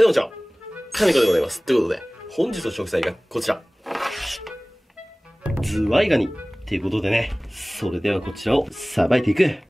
どうもちは。金子でございます。ということで、本日の食材がこちら。ズワイガニ。ということでね、それではこちらをさばいていく。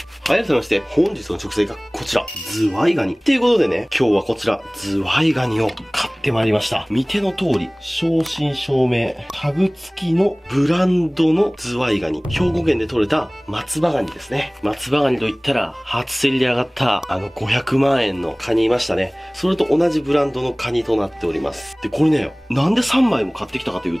はい、改めまして、本日の食材がこちら、ズワイガニ。ということでね、今日はこちら、ズワイガニを買ってまいりました。見ての通り、正真正銘、タグ付きのブランドのズワイガニ。兵庫県で採れた松葉ガニですね。松葉ガニといったら、初競りで上がった、あの500万円のカニいましたね。それと同じブランドのカニとなっております。で、これね、なんで3枚も買ってきたかという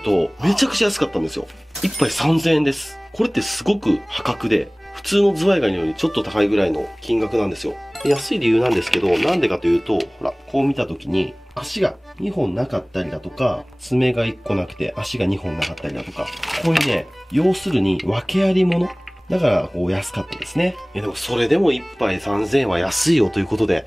と、めちゃくちゃ安かったんですよ。1杯3000円です。これってすごく破格で、普通のズワイガニよりちょっと高いぐらいの金額なんですよ。安い理由なんですけど、なんでかというと、ほら、こう見たときに、足が2本なかったりだとか、爪が1個なくて足が2本なかったりだとか、こういうね、要するに訳あり物だから、こう安かったですね。いやでもそれでも1杯3000円は安いよということで、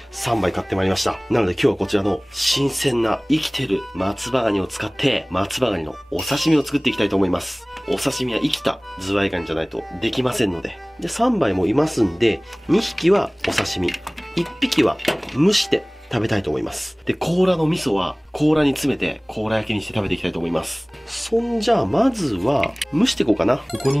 3杯買ってまいりました。なので今日はこちらの新鮮な生きてる松葉ガニを使って、松葉ガニのお刺身を作っていきたいと思います。お刺身は生きたズワイガニじゃないとできませんので。で、3杯もいますんで、2匹はお刺身、1匹は蒸して食べたいと思います。で、甲羅の味噌は甲羅に詰めて甲羅焼きにして食べていきたいと思います。そんじゃあ、まずは蒸していこうかな。ここに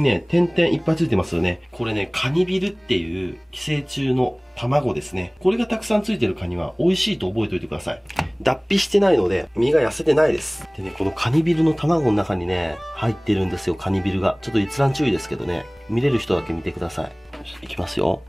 ね、点々いっぱいついてますよね。これね、カニビルっていう寄生虫の卵ですね。これがたくさんついてるカニは美味しいと覚えておいてください。脱皮してないので、身が痩せてないです。でね、このカニビルの卵の中にね、入ってるんですよ、カニビルが。ちょっと閲覧注意ですけどね。見れる人だけ見てください。よしいきますよ。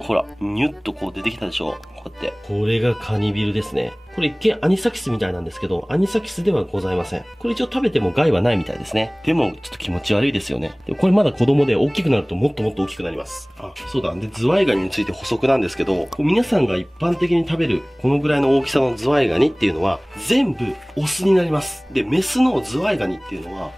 ほら、ニュッとこう出てきたでしょ？こうやって。これがカニビルですね。これ一見アニサキスみたいなんですけど、アニサキスではございません。これ一応食べても害はないみたいですね。でも、ちょっと気持ち悪いですよね。でもこれまだ子供で大きくなるともっともっと大きくなります。あ、そうだ。で、ズワイガニについて補足なんですけど、皆さんが一般的に食べるこのぐらいの大きさのズワイガニっていうのは、全部オスになります。で、メスのズワイガニっていうのは、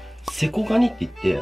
セコガニって言って、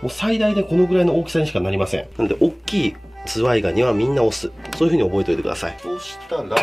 もう最大でこのぐらいの大きさにしかなりません。なので、大きいズワイガニはみんなオス。そういう風に覚えておいてください。そしたら、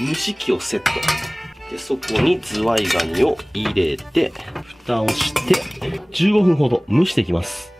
蒸し器をセット。で、そこにズワイガニを入れて、蓋をして、15分ほど蒸していきます。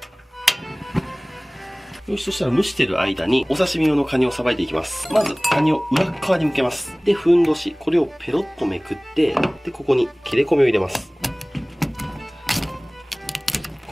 よし、そしたら蒸してる間に、お刺身用のカニをさばいていきます。まず、カニを裏側に向けます。で、ふんどし。これをペロッとめくって、で、ここに切れ込みを入れます。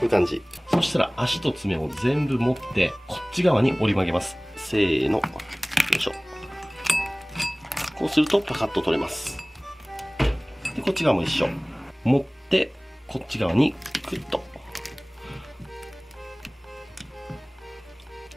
ういう感じ。そしたら足と爪を全部持って、こっち側に折り曲げます。せーの。よいしょ。こうするとパカッと取れます。で、こっち側も一緒。持って、こっち側にグッと。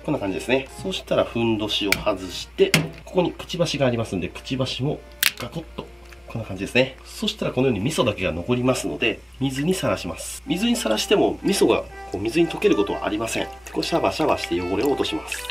こんな感じですね。そしたら、ふんどしを外して、ここにくちばしがありますんで、くちばしもガコッとこんな感じですね。そしたらこのように味噌だけが残りますので、水にさらします。水にさらしても味噌がこう水に溶けることはありません。こうシャバシャバして汚れを落とします。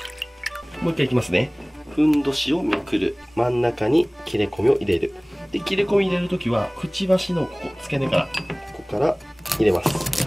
もう一回いきますね。ふんどしをめくる。真ん中に切れ込みを入れる。で、切れ込み入れるときは、くちばしのここ、付け根から、ここから入れます。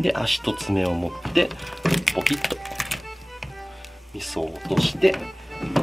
で、足と爪を持って、ポキッと。味噌を落として、こ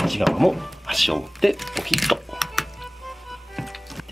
っち側も足を持って、ポキッと。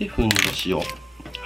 で、ふんどしを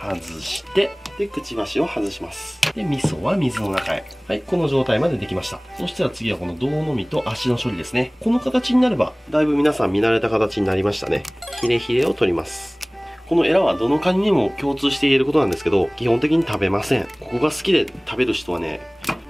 外して、で、くちばしを外します。で、味噌は水の中へ。はい、この状態までできました。そしたら次はこの胴のみと足の処理ですね。この形になれば、だいぶ皆さん見慣れた形になりましたね。ヒレヒレを取ります。このエラはどのカニにも共通して言えることなんですけど、基本的に食べません。ここが好きで食べる人はね、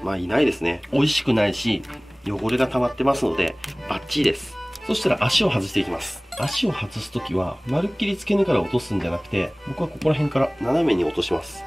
まあいないですね。美味しくないし、汚れが溜まってますので、バッチリです。そしたら足を外していきます。足を外すときは、まるっきり付け根から落とすんじゃなくて、僕はここら辺から斜めに落とします。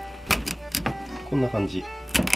こんな感じ。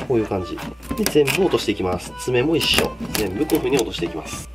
こういう感じ。で、全部落としていきます。爪も一緒。全部こういう風に落としていきます。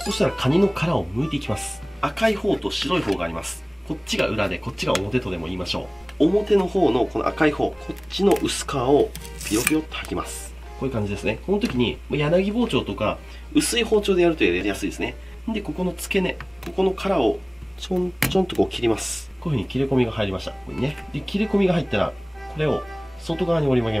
そしたらカニの殻を剥いていきます。赤い方と白い方があります。こっちが裏で、こっちが表とでも言いましょう。表の方のこの赤い方、こっちの薄皮をピヨピヨっと剥きます。こういう感じですね。この時に、柳包丁とか、薄い包丁でやるとやりやすいですね。で、ここの付け根、ここの殻をちょんちょんとこう切ります。こういう風に切れ込みが入りました。ここにね。で、切れ込みが入ったら、これを外側に折り曲げ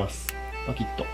ます。パキッと。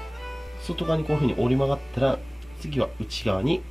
外側にこういう風に折り曲がったら、次は内側に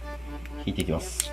引いていきます。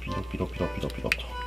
ピロピロピロピロピロと。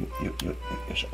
よよよいしょ。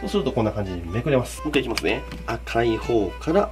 そうするとこんな感じにめくれます。もう一回いきますね。赤い方から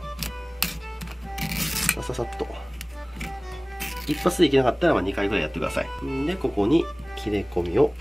さささっと。一発でいけなかったらまあ2回ぐらいやってください。でここに切れ込みを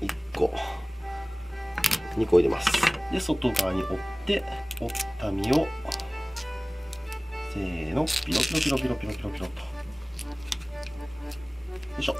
1個。2個入れます。で外側に折って折った身をせーの。ピロピロピロピロピロピロピロと。よいしょ。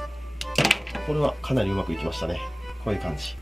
これはかなりうまくいきましたね。こういう感じ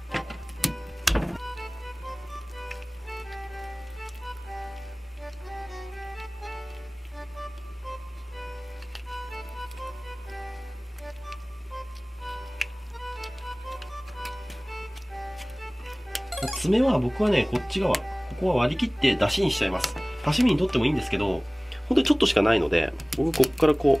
爪は僕はね、こっち側、ここは割り切って出汁にしちゃいます。刺身にとってもいいんですけど、ほんとにちょっとしかないので、僕こっからこ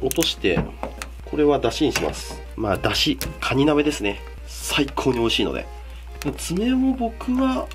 う、落として、これは出汁にします。まあ、出汁、カニ鍋ですね。最高に美味しいので。爪も僕は、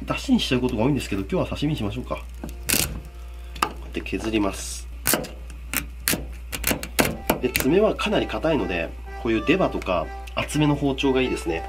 出汁にしちゃうことが多いんですけど、今日は刺身にしましょうか。こうやって削ります。で、爪はかなり硬いので、こういう出刃とか厚めの包丁がいいですね。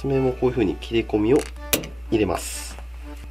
爪もこういう風に切れ込みを入れます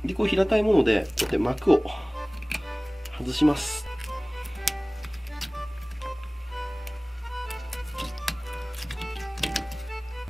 でこう平たいものでこうやって膜を外します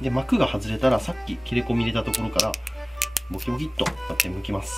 で膜が外れたらさっき切れ込み入れたところからボキボキっとこうやって剥きます。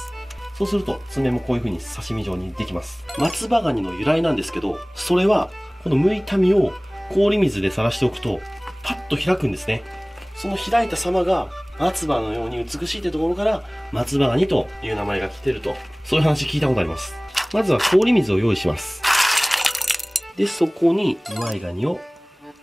そうすると爪もこういう風に刺身状にできます。松葉ガニの由来なんですけどそれはこの剥いた身を氷水でさらしておくとパッと開くんですね。その開いた様が松葉のように美しいってところから松葉ガニという名前が来てるとそういう話聞いたことあります。まずは氷水を用意します。でそこにズワイガニを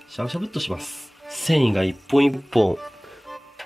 しゃぶしゃぶっとします。繊維が一本一本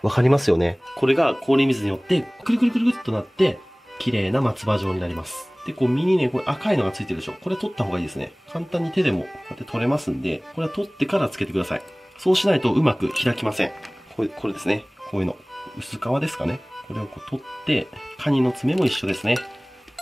わかりますよねこれが氷水によってくるくるくるくるっとなって綺麗な松葉状になりますで、こう身にね、これ赤いのがついてるでしょ。これ取った方がいいですね。簡単に手でもこうやって取れますんで、これは取ってからつけてください。そうしないとうまく開きません。これ、これですね。こういうの。薄皮ですかね。これをこう取って、カニの爪も一緒ですね。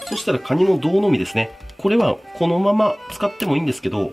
そしたらカニの胴のみですね。これはこのまま使ってもいいんですけど、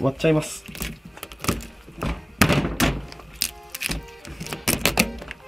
割っちゃいます。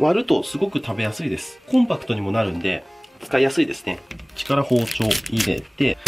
割るとすごく食べやすいです。コンパクトにもなるんで、使いやすいですね。力包丁入れて、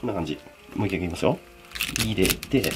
こんな感じ。もう一回いきますよ。入れて、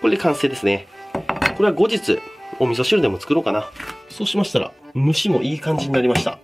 これで完成ですね。これは後日、お味噌汁でも作ろうかな。そうしましたら、蒸しもいい感じになりました。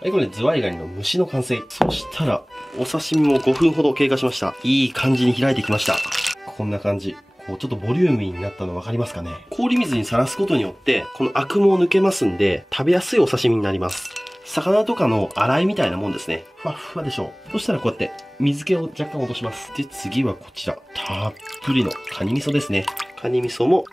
はい、これズワイガニの蒸しの完成。そしたら、お刺身も5分ほど経過しました。いい感じに開いてきました。こんな感じ。こうちょっとボリューミーになったの分かりますかね氷水にさらすことによって、このアクも抜けますんで、食べやすいお刺身になります。魚とかの洗いみたいなもんですね。ふわふわでしょう。そしたらこうやって水気を若干落とします。で、次はこちら。たっぷりのカニ味噌ですね。カニ味噌も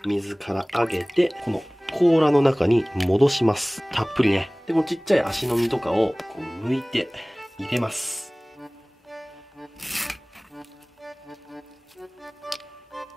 水から上げて、この甲羅の中に戻します。たっぷりね。で、このちっちゃい足の実とかをこう剥いて入れます。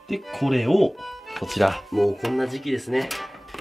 で、これを、こちら、もうこんな時期ですね。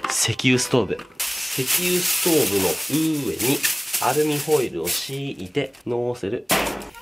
石油ストーブ。石油ストーブの上にアルミホイルを敷いて乗せる。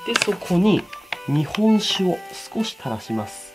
で、そこに日本酒を少し垂らします。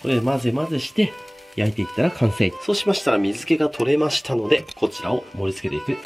これで混ぜ混ぜして焼いていったら完成。そうしましたら水気が取れましたので、こちらを盛り付けていく。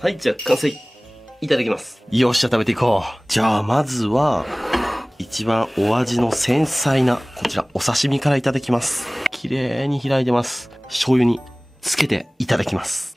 はい、じゃあ完成。いただきます。よっしゃ、食べていこう。じゃあ、まずは、一番お味の繊細な、こちら、お刺身からいただきます。綺麗に開いてます。醤油につけていただきます。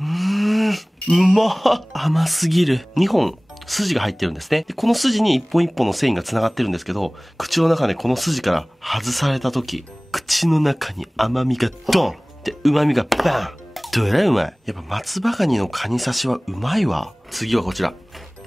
うーん、うま甘すぎる。2本、筋が入ってるんですね。でこの筋に一本一本の繊維が繋がってるんですけど、口の中でこの筋から外された時、口口の中に甘みがドンって旨みがバンどえらうまい。やっぱ松葉ガニのカニ刺しはうまいわ。次はこちら。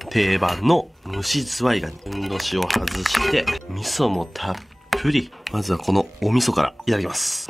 定番の蒸しズワイガニ。ふんどしを外して、味噌もたっぷり。まずはこのお味噌からいただきます。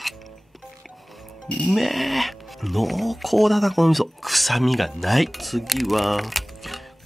うめえ。濃厚だな、この味噌。臭みがない。次は、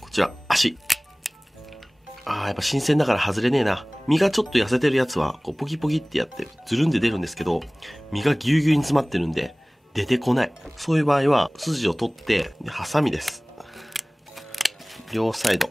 こちら、足。あー、やっぱ新鮮だから外れねえな。身がちょっと痩せてるやつは、こう、ポキポキってやって、ズルンで出るんですけど、身がぎゅうぎゅうに詰まってるんで、出てこない。そういう場合は、筋を取って、ハサミです。両サイド、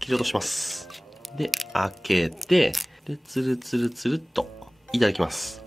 切り落とします。で、開けて、で、つるつるつるっと、いただきます。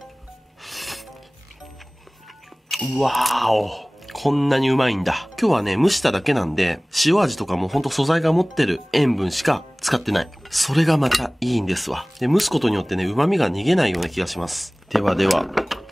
うわーお。こんなにうまいんだ。今日はね、蒸しただけなんで、塩味とかもほんと素材が持ってる塩分しか使ってない。それがまたいいんですわ。で、蒸すことによってね、旨味が逃げないような気がします。ではでは、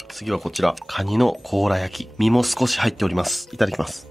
次はこちら、カニの甲羅焼き。身も少し入っております。いただきます。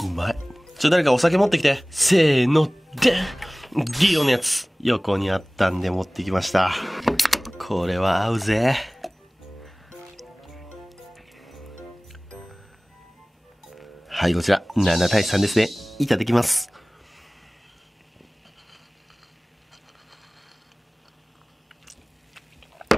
うまい。ちょ、誰かお酒持ってきて。せーの、でんギオのやつ。横にあったんで持ってきました。これは合うぜ。はい、こちら、7対3ですね。いただきます。う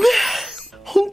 めえ本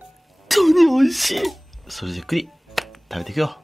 当に美味しい。それじっくり食べていくよ。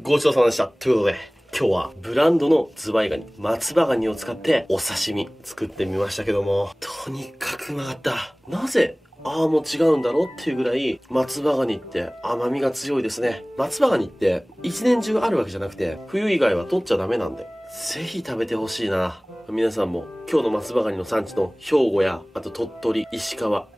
ごちそうさまでした。ということで、今日はブランドのズワイガニ、松葉ガニを使ってお刺身作ってみましたけども、とにかくうまかった。なぜああもう違うんだろうっていうぐらい松葉ガニって甘みが強いですね。松葉ガニって一年中あるわけじゃなくて、冬以外は取っちゃダメなんで、ぜひ食べてほしいな。皆さんも今日の松葉ガニの産地の兵庫や、あと鳥取、石川、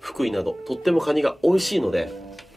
福井など、とってもカニが美味しいので、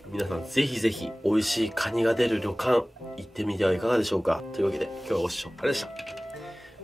皆さんぜひぜひ美味しいカニが出る旅館行ってみてはいかがでしょうかというわけで今日はご視聴ありがとうございまし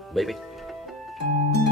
たバイバイ